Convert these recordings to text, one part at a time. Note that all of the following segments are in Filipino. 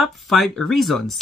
Top 5 reasons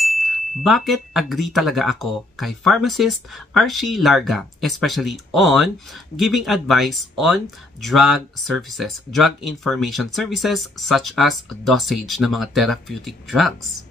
bakit agree talaga ako kay pharmacist Archie Larga, especially on giving advice on drug services, drug information services such as dosage ng mga therapeutic drugs.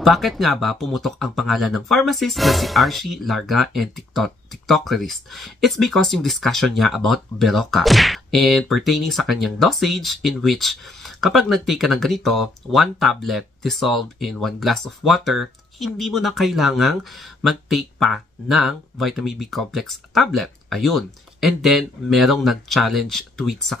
Bakit nga ba pumutok ang pangalan ng pharmacist na si Archie Larga and TikTok, TikTokerist? It's because yung discussion niya about Beroca and pertaining sa kanyang dosage in which kapag nag-take ka ng ganito, one tablet dissolved in one glass of water, hindi mo na kailangang mag-take pa ng vitamin B complex tablet. Ayun. And then, merong nag-challenge tweet sa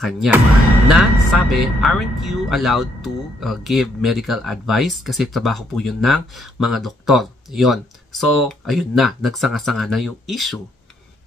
kanya na sabi, aren't you allowed to uh, give medical advice? Kasi trabaho po yun ng mga doktor. Yun. So, ayun na, nagsanga-sanga na yung issue.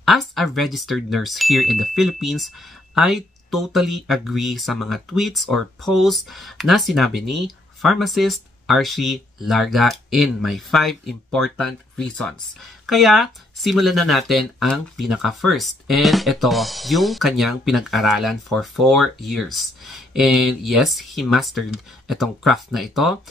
As a registered nurse here in the Philippines, I totally agree sa mga tweets or posts na sinabi ni pharmacist Archie Larga in my 5 important reasons. Kaya, simulan na natin ang pinaka-first. And ito, yung kanyang pinag-aralan for 4 years. And yes, he mastered itong craft na ito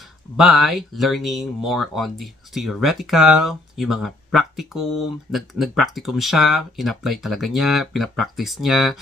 by learning more on the theoretical, yung mga practicum, nag, nag-practicum siya, in-apply talaga niya, pinapractice niya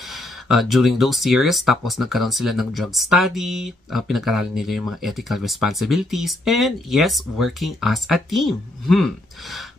uh, during those years. Tapos nagkaroon sila ng drug study, uh, pinag-aralan nila yung mga ethical responsibilities, and yes, working as a team. Hmm.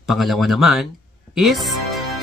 Pangalawa naman is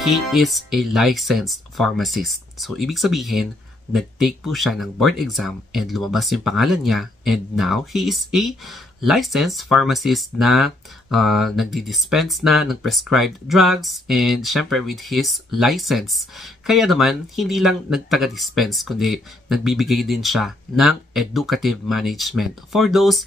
he is a licensed pharmacist. So, ibig sabihin, nag-take po siya ng board exam and lumabas yung pangalan niya and now he is a licensed pharmacist na uh, nagdi-dispense na ng prescribed drugs and syempre with his license. Kaya naman, hindi lang nagtaga-dispense kundi nagbibigay din siya ng educative management for those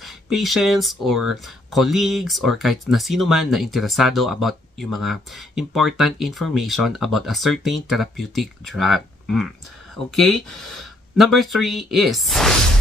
patients or colleagues or kahit na sino man na interesado about yung mga important information about a certain therapeutic drug. Mm. Okay? Number three is,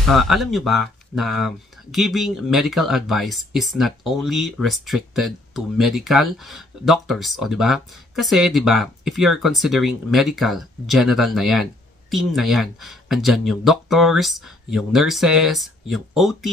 uh, alam nyo ba na giving medical advice is not only restricted to medical doctors, o di ba? Kasi, di ba, if you're considering medical, general na yan, team na yan. Andyan yung doctors, yung nurses, yung OT,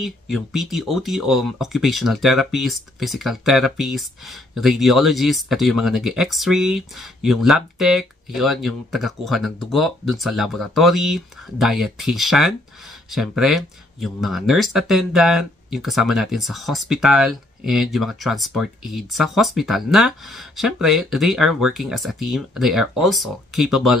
yung PT, OT o occupational therapist, physical therapist, radiologist, ito yung mga nag x-ray, yung lab tech, yun, yung tagakuha ng dugo dun sa laboratory, dietitian, syempre, yung mga nurse attendant, yung kasama natin sa hospital, and yung mga transport aid sa hospital na syempre they are working as a team they are also capable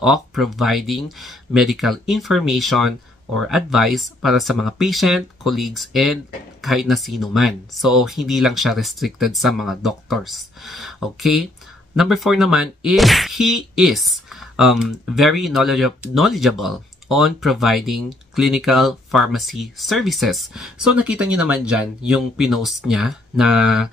of providing medical information or advice para sa mga patient, colleagues, and kahit na sino man. So, hindi lang siya restricted sa mga doctors. Okay? Number four naman is he is um, very knowledgeable on providing clinical pharmacy services. So nakita niyo naman dyan yung pinost niya na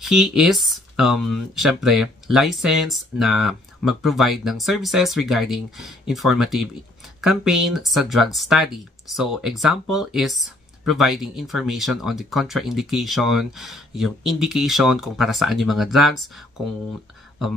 he is um, syempre licensed na mag-provide ng services regarding informative campaign sa drug study. So example is providing information on the contraindication, yung indication kung para saan yung mga drugs, kung um,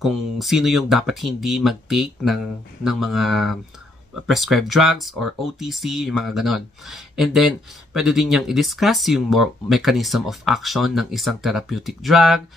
kung sino yung dapat hindi mag-take ng ng mga prescribed drugs or OTC, yung mga ganon. And then, pwede din niyang i-discuss yung more mechanism of action ng isang therapeutic drug.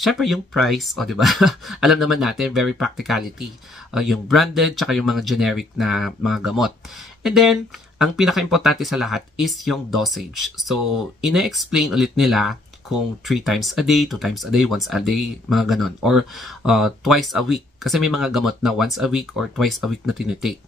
Siyempre, yung price, o oh, di ba? Alam naman natin, very practicality. Uh, yung branded, tsaka yung mga generic na mga gamot. And then, ang pinaka-importante sa lahat is yung dosage. So, ina-explain ulit nila kung 3 times a day, 2 times a day, once a day, mga ganon. Or uh, twice a week. Kasi may mga gamot na once a week or twice a week na tinitake.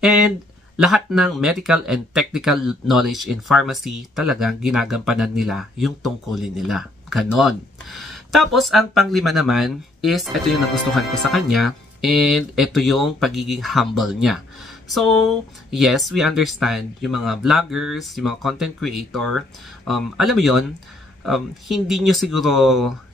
And lahat ng medical and technical knowledge in pharmacy talagang ginagampanan nila yung tungkulin nila. Ganon. Tapos, ang panglima naman is, ito yung nagustuhan ko sa kanya, and ito yung pagiging humble niya. So, yes, we understand yung mga vloggers, yung mga content creator, um, alam mo yon um, hindi nyo siguro,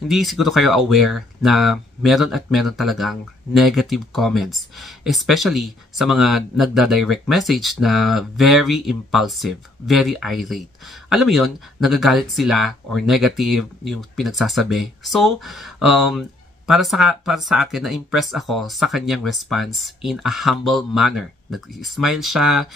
hindi siguro kayo aware na meron at meron talagang negative comments. Especially sa mga nagda-direct message na very impulsive, very irate. Alam mo yon nagagalit sila or negative yung pinagsasabi. So, um, para sa para sa akin na impress ako sa kanyang response in a humble manner. Nag-smile siya,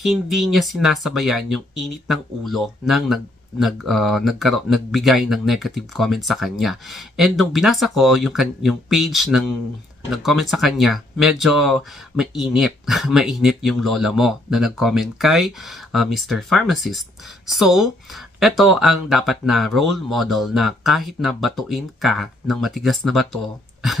hindi niya sinasabayan yung init ng ulo ng nag nag uh, nagkaro- nagbigay ng negative comment sa kanya. And nung binasa ko yung yung page ng nag-comment sa kanya, medyo mainit. mainit yung lola mo na nag-comment kay uh, Mr. Pharmacist. So, ito ang dapat na role model na kahit na batuin ka ng matigas na bato,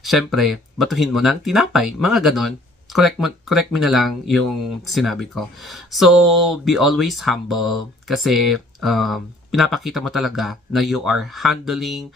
syempre, batuhin mo ng tinapay, mga ganon, correct mo, correct me na lang yung sinabi ko. So, be always humble kasi um, pinapakita mo talaga na you are handling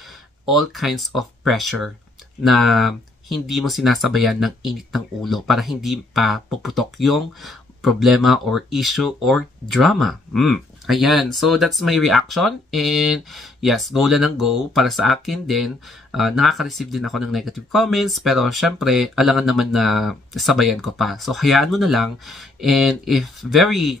all kinds of pressure na hindi mo sinasabayan ng init ng ulo para hindi pa puputok yung problema or issue or drama. Mm. Ayan, so that's my reaction. And yes, go lang ng go. Para sa akin din, uh, nakaka-receive din ako ng negative comments. Pero syempre, alangan naman na sabayan ko pa. So hayaan mo na lang. And if very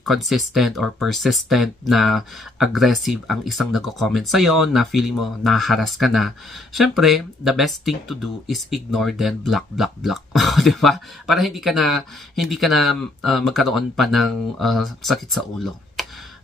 consistent or persistent na aggressive ang isang nagko-comment sa'yo, na feeling mo naharas ka na, syempre, the best thing to do is ignore then block, block, block. Di ba? Para hindi ka na, hindi ka na uh, magkaroon pa ng uh, sakit sa ulo.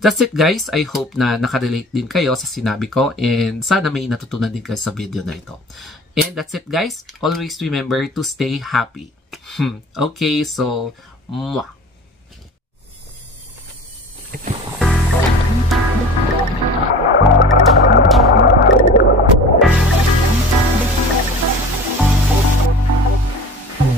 That's it guys. I hope na nakarelate din kayo sa sinabi ko and sana may natutunan din kayo sa video na ito. And that's it guys. Always remember to stay happy. Hmm. Okay, so, mwah.